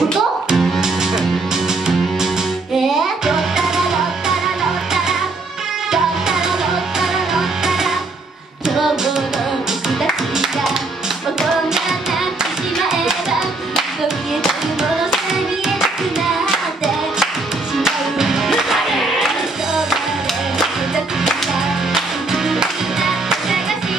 本当えー、ロッタラロッタラロッタラロッタラロッタ